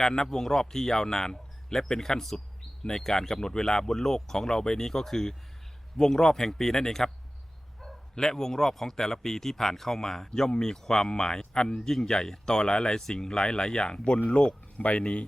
การนับวงรอบที่ยาวนาน และเป็นขั้นสุดในการกำหนดเวลาบนโลกของเราใบนี้ก็คือ วงรอบแห่งปีนั่นเองครับ และวงรอบของแต่ละปีที่ผ่านเข้ามา ย่อมมีความหมายอันยิ่งใหญ่ต่อหลาย ๆ สิ่งหลาย ๆ อย่างบนโลกใบนี้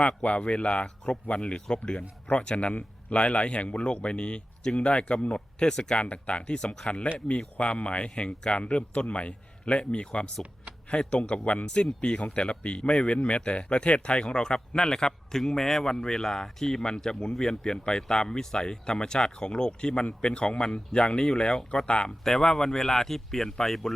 มากกว่าเวลาครบวันหรือครบเดือน เพราะฉะนั้นหลาย ๆ แห่งบนโลกใบนี้ จึงได้กำหนดเทศกาลต่าง ๆ ที่สำคัญ และมีความหมายแห่งการเริ่มต้นใหม่ และมีความสุข ให้ตรงกับวันสิ้นปีของแต่ละปี ไม่เว้นแม้แต่ประเทศไทยของเราครับ นั่นแหละครับ ถึงแม้วันเวลาที่มันจะหมุนเวียนเปลี่ยนไปตามวิสัยธรรมชาติของโลกที่มันเป็นของมันอย่างนี้อยู่แล้วก็ตาม แต่ว่าวันเวลาที่เปลี่ยนไปบน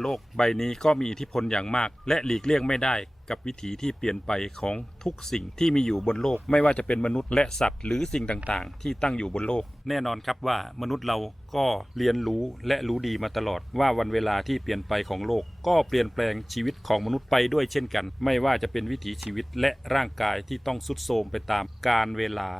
โลกใบนี้ก็มีอิทธิพลอย่างมาก และหลีกเลี่ยงไม่ได้ กับวิถีที่เปลี่ยนไปของทุกสิ่งที่มีอยู่บนโลก ไม่ว่าจะเป็นมนุษย์และสัตว์หรือสิ่งต่างๆ ที่ตั้งอยู่บนโลก แน่นอนครับว่ามนุษย์เราก็เรียนรู้และรู้ดีมาตลอดว่าวันเวลาที่เปลี่ยนไปของโลก ก็เปลี่ยนแปลงชีวิตของมนุษย์ไปด้วยเช่นกัน ไม่ว่าจะเป็นวิถีชีวิตและร่างกายที่ต้องสุดโทมไปตามการเวลา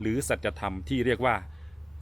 หรือสัจธรรมที่เรียกว่า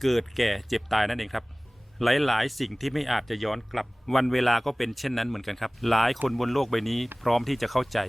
เกิดแก่เจ็บตายนั่นเองครับ หลาย ๆ สิ่งที่ไม่อาจจะย้อนกลับ วันเวลาก็เป็นเช่นนั้นเหมือนกันครับ หลายคนบนโลกใบนี้พร้อมที่จะเข้าใจ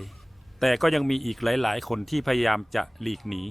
แต่ก็ยังมีอีกหลาย ๆ คนที่พยายามจะหลีกหนี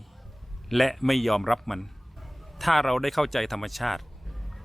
และไม่ยอมรับมัน ถ้าเราได้เข้าใจธรรมชาติ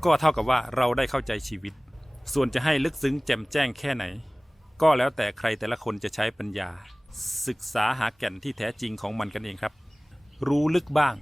ก็เท่ากับว่าเราได้เข้าใจชีวิต ส่วนจะให้ลึกซึ้งแจ่มแจ้งแค่ไหน ก็แล้วแต่ใครแต่ละคนจะใช้ปัญญา ศึกษาหาแก่นที่แท้จริงของมันกันเองครับ รู้ลึกบ้าง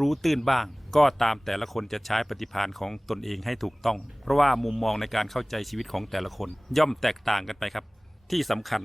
รู้ตื้นบ้าง ก็ตามแต่ละคนจะใช้ปฏิภาณของตนเองให้ถูกต้อง เพราะว่ามุมมองในการเข้าใจชีวิตของแต่ละคน ย่อมแตกต่างกันไปครับ ที่สำคัญ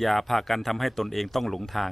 อย่าพากันทำให้ตนเองต้องหลงทาง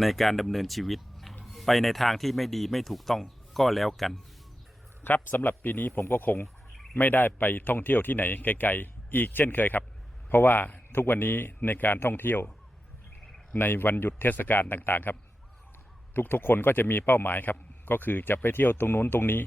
ในการดำเนินชีวิต ไปในทางที่ไม่ดีไม่ถูกต้องก็แล้วกัน ครับสำหรับปีนี้ผมก็คงไม่ได้ไปท่องเที่ยวที่ไหนไกลๆอีกเช่นเคยครับ เพราะว่าทุกวันนี้ในการท่องเที่ยว ในวันหยุดเทศกาลต่างๆครับ ทุกๆคนก็จะมีเป้าหมายครับ ก็คือจะไปเที่ยวตรงนู้นตรงนี้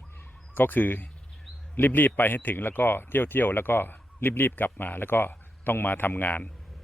ก็คือรีบๆไปให้ถึงแล้วก็เที่ยวเที่ยวๆแล้วก็รีบๆกลับมาแล้วก็ต้องมาทำงาน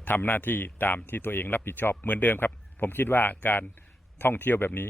ทำหน้าที่ตามที่ตัวเองรับผิดชอบเหมือนเดิมครับ ผมคิดว่าการท่องเที่ยวแบบนี้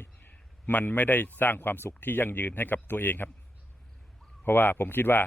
มันไม่ได้สร้างความสุขที่ยั่งยืนให้กับตัวเองครับ เพราะว่าผมคิดว่า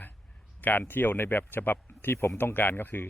การเที่ยวในแบบฉบับที่ผมต้องการก็คือ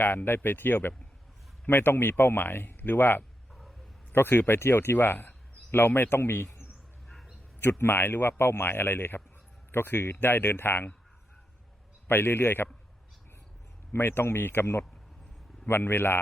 การได้ไปเที่ยวแบบ ไม่ต้องมีเป้าหมายหรือว่าก็คือไปเที่ยวที่ว่าเราไม่ต้องมี จุดหมายหรือว่าเป้าหมายอะไรเลยครับ ก็คือได้เดินทางไปเรื่อยๆครับ ไม่ต้องมีกำหนดวันเวลา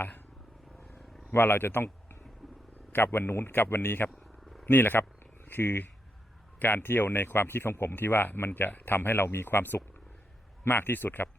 ว่าเราจะต้องกลับวันนู้นกลับวันนี้ครับ นี่แหละครับคือการเที่ยวในความคิดของผมที่ว่ามันจะทำให้เรามีความสุขมากที่สุดครับ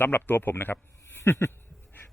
สำหรับตัวผมนะครับ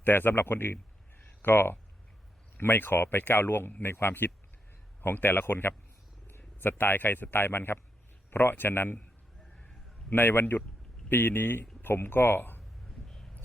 แต่สำหรับคนอื่น ก็ไม่ขอไปก้าวล่วงในความคิดของแต่ละคนครับ สไตล์ใครสไตล์มันครับ เพราะฉะนั้นในวันหยุดปีนี้ผมก็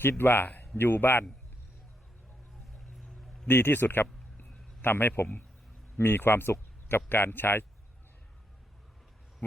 คิดว่าอยู่บ้าน ดีที่สุดครับทำให้ผมมีความสุขกับการใช้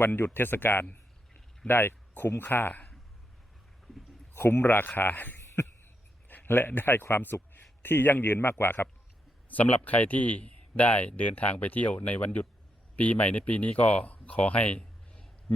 วันหยุดเทศกาลได้คุ้มค่า คุ้มราคา และได้ความสุขที่ยั่งยืนมากกว่าครับสำหรับใครที่ได้เดินทางไปเที่ยวในวันหยุด ปีใหม่ในปีนี้ก็ขอให้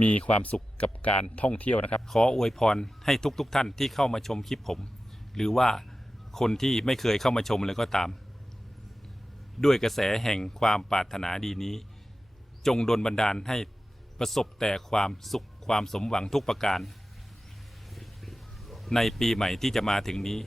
มีความสุขกับการท่องเที่ยวนะครับ ขออวยพรให้ทุกๆทท่านที่เข้ามาชมคลิปผม หรือว่าคนที่ไม่เคยเข้ามาชมเลยก็ตาม ด้วยกระแสแห่งความปรารถนาดีนี้ จงดลบันดาลให้ประสบแต่ความสุขความสมหวังทุกประการ ในปีใหม่ที่จะมาถึงนี้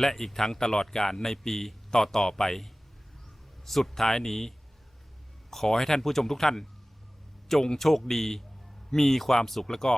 และอีกทั้งตลอดการในปีต่อๆไป สุดท้ายนี้ ขอให้ท่านผู้ชมทุกท่าน จงโชคดี มีความสุขแล้วก็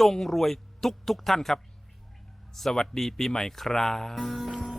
จงรวยทุกทุกท่านครับ สวัสดีปีใหม่ครับ